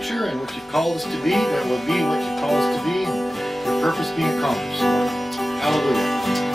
future and what you've called us to be, that will be what you call us to be, and your purpose being accomplished. Hallelujah.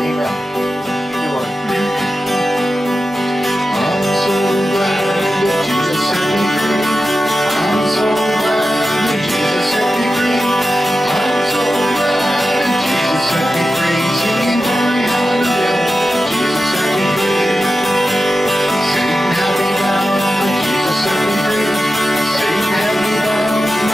Amen.